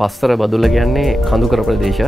පස්සර බදුල්ල කියන්නේ කඳුකර ප්‍රදේශ.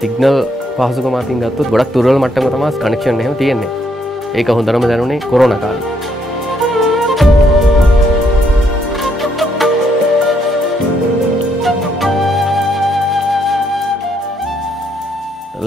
සිගනල් පහසුක මතින් ගත්තු ගොඩක් තුරල් මට්ටම තමස් කනෙක්ෂන් එහම තියෙන්නේ. ඒක හොඳරම දැනුනේ කොරන කාල.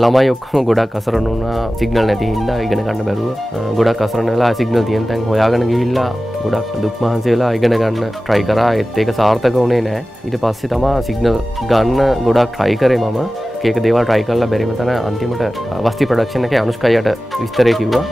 ළමයි ඔක්කම ගොඩක් අසරන වුණා සිගනල් නැති හින්දා ඉගෙන ගන්න බැරුව ගොඩක් අසරන වෙලා සිගනල් තියෙන තැන් හොයාගෙන ගිහිල්ලා ගොඩක් දුක් මහන්සි වෙලා ඉගෙන ගන්න try කරා ඒත් ඒක සාර්ථක වුණේ නැහැ ඊට පස්සේ තමා සිගනල් ගන්න ගොඩක් try කරේ මම ඒක දේවල් try කරලා බැරිම තැන අන්තිමට වස්ති ප්‍රොඩක්ෂන් එකේ අනුෂ්කයියට විස්තරය කිව්වා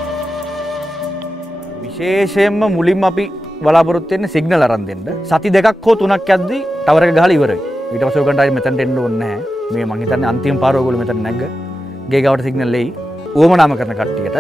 විශේෂයෙන්ම මුලින්ම අපි බලාපොරොත්තු වෙන්නේ සිග්නල් අරන් දෙන්න. සති දෙකක් හෝ තුනක් යද්දී ටවර් එක ගහලා ඉවරයි. ඊට පස්සේ ඔයගන්ට ආයේ මෙතනට එන්න ඕනේ නැහැ. මේ මං හිතන්නේ අන්තිම පාර ඔයගොල්ලෝ මෙතන නැග්ග. ගේ ගාවට සිග්නල් එයි. උවමනාම කරන කට්ටියට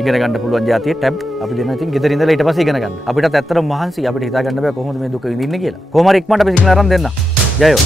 ඉගෙන ගන්න පුළුවන් જાතිය ටැබ් අපි දෙන ඉතින් ගෙදර ඉඳලා ඊට පස්සේ ඉගෙන ගන්න. අපිටත් ඇත්තටම මහන්සි අපිට හිතා ගන්න බෑ කොහොමද මේ දුක විඳින්නේ කියලා. කොහොම හරි ඉක්මනට අපි සිග්නල් අරන් දෙන්න. ජයෝ.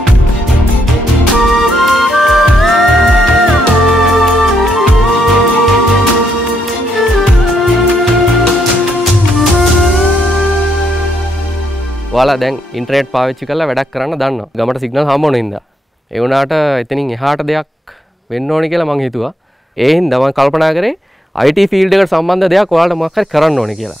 ඔයාලා දැන් ඉන්ටර්නෙට් පාවිච්චි කරලා වැඩක් කරන්න දන්නවා. ගමට සිග්නල් හම්බුන හින්දා. ඒ වුණාට එතනින් එහාට දෙයක් වෙන්න ඕනි කියලා මං හිතුවා. ඒ හින්දා මං කල්පනා කරේ IT ෆීල්ඩ් එකට සම්බන්ධ දෙයක් ඔයාලට මොකක් හරි කරන්න ඕනි කියලා.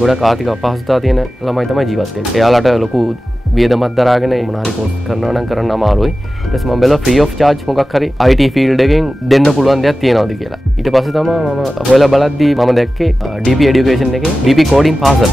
ගොඩක් ආර්ථික අපහසුතාව තියෙන ළමයි තමයි ජීවත් වෙන්නේ. එයාලට ලොකු වියදමක් දරාගෙන මොන හරි කෝස් කරනවා නම් කරන්න අමාරුයි. ඊට පස්සේ මම බැලුවා free of charge මොකක් හරි IT field එකෙන් දෙන්න පුළුවන් දෙයක් තියෙනවද කියලා. ඊට පස්සේ තමයි මම හොයලා බලද්දී මම දැක්කේ DP education එකේ DP coding පාසල.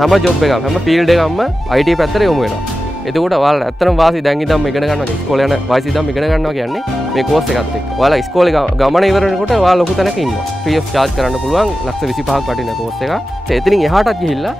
හැම ජොබ් එකම හැම ෆීල්ඩ් එකක්ම IT පැත්තට යොමු වෙනවා. එතකොට ඔයාලා ඇත්තටම වාසි දැන් ඉඳන් ඉගෙන ගන්නවා ඉස්කෝලේ යන වයස ඉඳන් ඉගෙන ගන්නවා කියන්නේ මේ කෝස් එකත් එක්ක. ඔයාලා ඉස්කෝලේ ගමන ඉවර වෙනකොට ඔයාලා ලොකු තැනක ඉන්නවා. ෆ්‍රී ඔෆ් චාර්ජ් කරන්න පුළුවන් ලක්ෂ 25ක් වටින කෝස් එකක්. එතනින් එහාටත් ගිහිල්ලා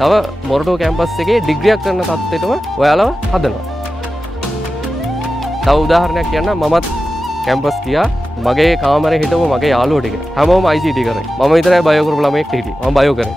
තව මොරටෝ කැම්පස් එකේ ඩිග්‍රියක් කරන තත්ත්වෙටම ඔයාලව හදනවා. තව උදාහරණයක් කියන්න මමත් කැම්පස් කියා මගේ කාමර හිටව මගේ යාලුව ටික. හැමෝම ICT කරේ. මම විතරයි බයෝ කරපු ළමයෙක් හිටියේ. මම බයෝ කරේ.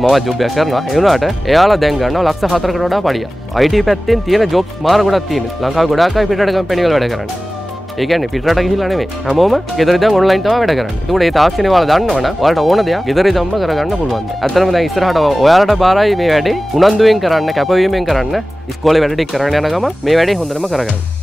මම ජොබ්යක් කරනවා. ඒ වුණාට එයාලා දැන් ගන්නවා ලක්ෂ 4කට වඩා පඩියක්. IT පැත්තෙන් තියෙන ජොබ් මාර ගොඩක් තියෙනවා. ලංකාවේ ගොඩාක් අය පිටරට කම්පැනි වල වැඩ කරන්නේ. ඒ කියන්නේ පිටරට ගිහිල්ලා නෙමෙයි හැමෝම ගෙදර ඉඳන් ඔන්ලයින් තමයි වැඩ කරන්නේ. ඒකට ඒ තාක්ෂණය ඔයාලා දන්නවනම් ඔයාලට ඕන දෙයක් ගෙදර ඉඳන්ම කරගන්න පුළුවන්. ඇත්තටම දැන් ඉස්සරහට ඔයාලට බාරයි මේ වැඩේ උනන්දුවෙන් කරන්න, කැපවීමෙන් කරන්න, ඉස්කෝලේ වැඩ ටික කරගෙන යන ගමන් මේ වැඩේ හොඳටම කරගන්න.